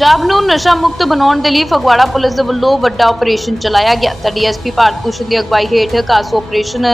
ਪੰਜਾਬ ਨੂੰ ਨਸ਼ਾ ਮੁਕਤ ਬਣਾਉਣ ਦੇ ਲਈ ਫਗਵਾੜਾ ਪੁਲਿਸ ਦੇ ਵੱਲੋਂ ਵੱਡਾ ਆਪਰੇਸ਼ਨ ਚਲਾਇਆ ਗਿਆ। ਤਾਂ ਡੀਐਸਪੀ ਭਾਰਤ ਭੂਸ਼ਣ ਦੀ ਅਗਵਾਈ ਹੇਠ ਕਾਸੋ ਆਪਰੇਸ਼ਨ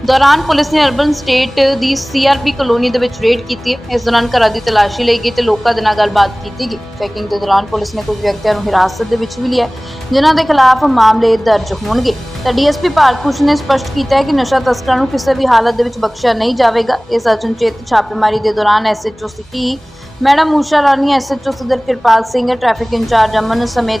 ਦੌਰਾਨ ਪੁਲਿਸ ਨੇ ਅਰਬਨ ਸਟੇਟ ਦੀ ਸੀਆਰਪੀ ਕਲੋਨੀ ਦੇ ਵਿੱਚ ਰੇਡ ਕੀਤੀ। ਹੈ। ਇਸ ਦੌਰਾਨ ਘਰਾਂ ਦੀ ਤਲਾਸ਼ੀ ਲਈ ਗਈ ਤੇ ਲੋਕਾਂ ਦੇ ਨਾਲ ਗੱਲਬਾਤ ਕੀਤੀ ਗਈ। ਚੈਕਿੰਗ ਦੇ ਦੌਰਾਨ ਪੁਲਿਸ ਨੇ ਕੁਝ ਵਿਅਕਤੀਆਂ ਨੂੰ ਹਿਰਾਸਤ ਦੇ ਵਿੱਚ ਵੀ ਲਿਆ, ਜਿਨ੍ਹਾਂ ਦੇ ਖਿਲਾਫ ਮਾਮਲੇ ਦਰਜ ਹੋਣਗੇ। ਤਾਂ ਡੀਐਸਪੀ ਭਾਰਤ ਭੂਸ਼ਣ ਨੇ ਸਪਸ਼ਟ ਕੀਤਾ ਹੈ ਕਿ ਨਸ਼ਾ ਤਸਕਰਾਂ ਨੂੰ ਕਿਸੇ ਵੀ ਹਾਲਤ ਦੇ ਵਿੱਚ ਬਖਸ਼ਿਆ ਨਹੀਂ ਜਾਵੇਗਾ। ਇਸ ਅਚਨਚੇਤ ਛਾਪੇਮਾਰੀ ਦੇ ਦੌਰਾਨ SHO city madam Usha Rani SHO ਸਦਰ ਕਿਰਪਾਲ ਸਿੰਘ, ਟ੍ਰੈਫਿਕ ਇੰਚਾਰਜ ਅਮਨ ਸਮੇਤ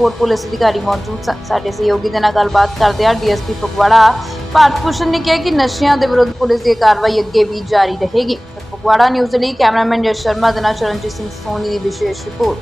ਹੋਰ ਪੁਲਿਸ ਅਧਿਕਾਰੀ ਮੌਜੂਦ ਸਨ ਸਾਡੇ ਸਹਿਯੋਗੀ ਦੇ ਨਾਲ ਗੱਲਬਾਤ ਕਰਦਿਆਂ ਡੀਐਸਪੀ ਫਗਵਾੜਾ, ਭਾਰਤ ਭੂਸ਼ਣ ਨੇ ਕਿਹਾ ਕਿ ਨਸ਼ਿਆਂ ਦੇ ਵਿਰੁੱਧ ਪੁਲਿਸ ਦੀ ਕਾਰਵਾਈ ਅੱਗੇ ਵੀ ਜਾਰੀ ਰਹੇਗੀ। ਫਗਵਾੜਾ ਨਿਊਜ਼ ਲਈ ਕੈਮਰਾਮੈਨ ਜਸ ਸ਼ਰਮਾ ਦੇ ਨਾਲ ਚਰਨਜੀਤ ਸਿੰਘ ਸੋਨੀ ਦੀ ਵਿਸ਼ੇਸ਼ ਰਿਪੋਰਟ।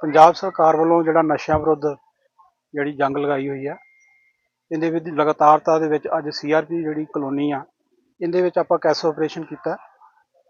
ਪੰਜਾਬ ਸਰਕਾਰ ਵੱਲੋਂ ਜਿਹੜਾ ਨਸ਼ਿਆਂ ਵਿਰੁੱਧ ਜਿਹੜੀ ਜੰਗ ਲਗਾਈ ਹੋਈ ਹੈ, ਇਹਦੇ ਵਿੱਚ ਲਗਾਤਾਰਤਾ ਦੇ ਵਿੱਚ ਅੱਜ ਸੀਆਰਪੀ ਜਿਹੜੀ ਕਲੋਨੀ ਆ, ਇਹਦੇ ਵਿੱਚ ਆਪਾਂ ਕੈਸ ਆਪਰੇਸ਼ਨ ਕੀਤਾ।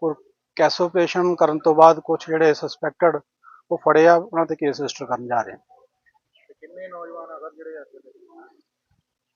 ਔਰ ਕੈਸ ਆਪਰੇਸ਼ਨ ਕਰਨ ਤੋਂ ਬਾਅਦ ਕੁਝ ਜਿਹੜੇ ਸਸਪੈਕਟਡ ਉਹ ਫੜੇ ਆ ਉਹਨਾਂ ਤੇ ਕੇਸ ਰਜਿਸਟਰ ਕਰਨ ਜਾ ਰਹੇ ਹਾਂ ਕਿੰਨੇ ਨੌਜਵਾਨ ਅਗਰ ਜਿਹੜੇ ਆ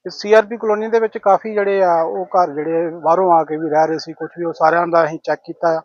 ਤੇ ਸੀਆਰਪੀ ਕਲੋਨੀ ਦੇ ਵਿੱਚ ਕਾਫੀ ਜਿਹੜੇ ਆ ਉਹ ਘਰ ਜਿਹੜੇ ਬਾਹਰੋਂ ਆ ਕੇ ਵੀ ਰਹਿ ਰਹੇ ਸੀ ਕੁਝ ਵੀ ਉਹ ਸਾਰਿਆਂ ਦਾ ਅਸੀਂ ਚੈੱਕ ਕੀਤਾ। ਆ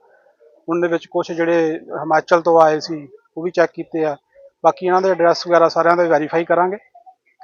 ਉਹਨਾਂ ਦੇ ਵਿੱਚ ਕੁਝ ਜਿਹੜੇ ਹਿਮਾਚਲ ਤੋਂ ਆਏ ਸੀ ਉਹ ਵੀ ਚੈੱਕ ਕੀਤੇ ਆ। ਬਾਕੀ ਇਹਨਾਂ ਦੇ ਐਡਰੈਸ ਵਗੈਰਾ ਸਾਰਿਆਂ ਦਾ ਵੈਰੀਫਾਈ ਕਰਾਂਗੇ।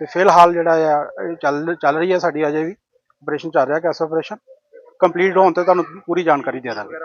ਤੇ ਫਿਲਹਾਲ ਜਿਹੜਾ ਆ ਇਹ ਚੱਲ ਚੱਲ ਰਹੀ ਹੈ ਸਾਡੀ ਅਜੇ ਵੀ। ਆਪਰੇਸ਼ਨ ਚੱਲ ਰਿਹਾ ਕੈਸ ਆਪਰੇਸ਼ਨ ਕੰਪਲੀਟ ਹੋਣ ਤੇ ਤੁਹਾਨੂੰ ਪੂਰੀ ਜਾਣਕਾਰੀ ਦੇ ਦਾਂਗੇ।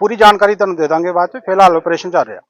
ਪੂਰੀ ਜਾਣਕਾਰੀ ਤੁਹਾਨੂੰ ਦੇ ਦਾਂਗੇ ਬਾਅਦ ਚ, ਫਿਲਹਾਲ ਆਪਰੇਸ਼ਨ ਚੱਲ ਰਿਹਾ।